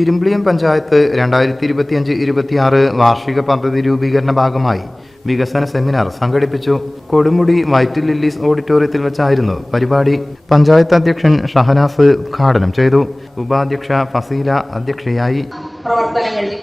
ഇരുമ്പിളിയം പഞ്ചായത്ത് രണ്ടായിരത്തി ഇരുപത്തിയഞ്ച് ഇരുപത്തിയാറ് വാർഷിക പദ്ധതി രൂപീകരണ ഭാഗമായി വികസന സെമിനാർ സംഘടിപ്പിച്ചു. കൊടുമുടി വൈറ്റ് ലില്ലീസ് ഓഡിറ്റോറിയത്തിൽ വെച്ചായിരുന്നു പരിപാടി. പഞ്ചായത്ത് അധ്യക്ഷൻ ഷഹനാസ് ഉദ്ഘാടനം ചെയ്തു. ഉപാധ്യക്ഷ ഫസീല അധ്യക്ഷയായി. പ്രവർത്തനങ്ങളിൽ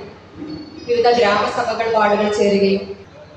വിവിധ ഗ്രാമസഭകൾ വാർഡുകൾ ചേരുകയും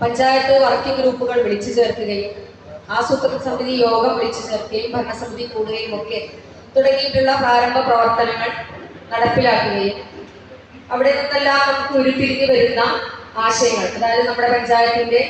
പഞ്ചായത്ത് വർക്കിംഗ് ഗ്രൂപ്പുകൾ വിളിച്ചു ചേർക്കുകയും ആസൂത്രണ സമിതി യോഗം വിളിച്ചു ചേർക്കുകയും ഭരണസമിതി കൂടുകയും ഒക്കെ തുടങ്ങിയിട്ടുള്ള പ്രാരംഭ പ്രവർത്തനങ്ങൾ നടപ്പിലാക്കുകയും അവിടെ നിന്നെല്ലാം നമുക്ക് ഉരുത്തിരിഞ്ഞു വരുന്ന ആശയങ്ങൾ അതായത് നമ്മുടെ പഞ്ചായത്തിന്റെ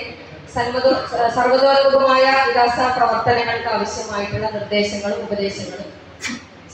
സന്മത സർവതോത്മകമായ വികാസ പ്രവർത്തനങ്ങൾക്ക് ആവശ്യമായിട്ടുള്ള നിർദ്ദേശങ്ങളും ഉപദേശങ്ങളും.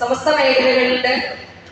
സമസ്ത മേഖലകളിലെ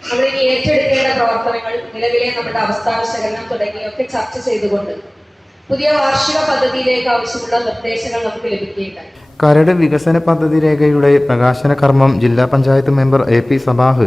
നമ്മളിനി ഏറ്റെടുക്കേണ്ട പ്രവർത്തനങ്ങൾ നിലവിലെ നമ്മുടെ അവസ്ഥാ വിശകലനം തുടങ്ങിയൊക്കെ ചർച്ച ചെയ്തുകൊണ്ട് പുതിയ വാർഷിക പദ്ധതിയിലേക്ക് ആവശ്യമുള്ള നിർദ്ദേശങ്ങൾ നമുക്ക് ലഭിക്കുകയുണ്ടായി. കരട് വികസന പദ്ധതി രേഖയുടെ പ്രകാശന കർമ്മം ജില്ലാ panchayat member A P Sabah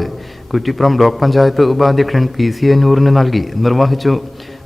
Kuttippuram block panchayat ഉപാധ്യക്ഷൻ പി സി എന്നൂറിന് നൽകി നിർവഹിച്ചു.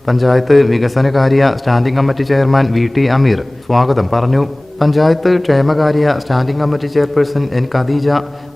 പഞ്ചായത്ത് വികസനകാര്യ standing committee chairman V T Ameer സ്വാഗതം പറഞ്ഞു. പഞ്ചായത്ത് ക്ഷേമകാര്യ standing committee chairperson N Khadeeja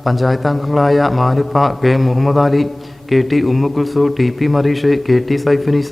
panchayat അംഗങ്ങളായ Manuppa K Muhammad Ali K T Ummukulsu T P Mareesh K T Saifunneesa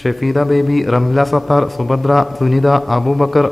Shefeeda Baby Ramla Sathar Subhadra Sunitha Abubakar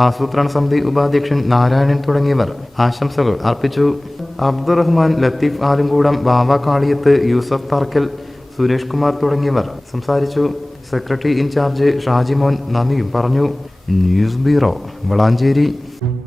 ആസൂത്രണ സമിതി ഉപാധ്യക്ഷൻ നാരായണൻ തുടങ്ങിയവർ ആശംസകൾ അർപ്പിച്ചു. അബ്ദുറഹ്മാൻ ലത്തീഫ് ആലുംകൂടം ബാവ കാളിയത്ത് യൂസഫ് തർക്കൽ സുരേഷ് കുമാർ തുടങ്ങിയവർ സംസാരിച്ചു. സെക്രട്ടറി ഇൻചാർജ് ഷാജിമോൻ നന്ദിയും പറഞ്ഞു. News bureau Valanchery.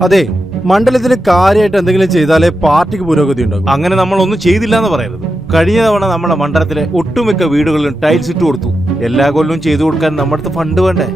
അതെ മണ്ഡലത്തിൽ കാര്യമായിട്ട് എന്തെങ്കിലും ചെയ്താലേ പാർട്ടിക്ക് പുരോഗതി ഉണ്ടാകും. അങ്ങനെ നമ്മൾ ഒന്നും ചെയ്തില്ല എന്ന് പറയരുത്. കഴിഞ്ഞ തവണ നമ്മുടെ മണ്ഡലത്തിലെ ഒട്ടുമിക്ക വീടുകളിലും ടൈൽസ് ഇട്ട് കൊടുത്തു. എല്ലാ കൊല്ലവും ചെയ്തു കൊടുക്കാൻ നമ്മുടെ അടുത്ത് ഫണ്ട് വേണ്ടേ?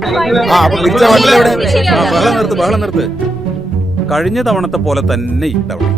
കഴിഞ്ഞ തവണത്തെ പോലെ തന്നെ ഇത്തവണ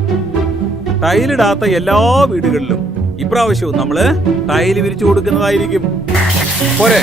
ടൈലിടാത്ത എല്ലാ വീടുകളിലും ഇപ്രാവശ്യവും നമ്മൾ ടൈൽ വിരിച്ചു കൊടുക്കുന്നതായിരിക്കും. പോരെ.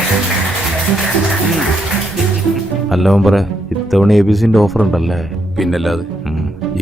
അല്ല പറ ഇത്തവണ എ ബി സിന്റെ ഓഫർ ഉണ്ടല്ലേ? പിന്നല്ലാതെ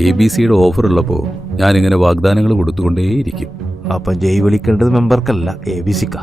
എ ബി സിയുടെ ഓഫർ ഉള്ളപ്പോ ഞാൻ ഇങ്ങനെ വാഗ്ദാനങ്ങൾ കൊടുത്തുകൊണ്ടേയിരിക്കും. അപ്പൊ ജയ് വിളിക്കേണ്ടത് മെമ്പർക്കല്ല എ ബി സിക്കാ.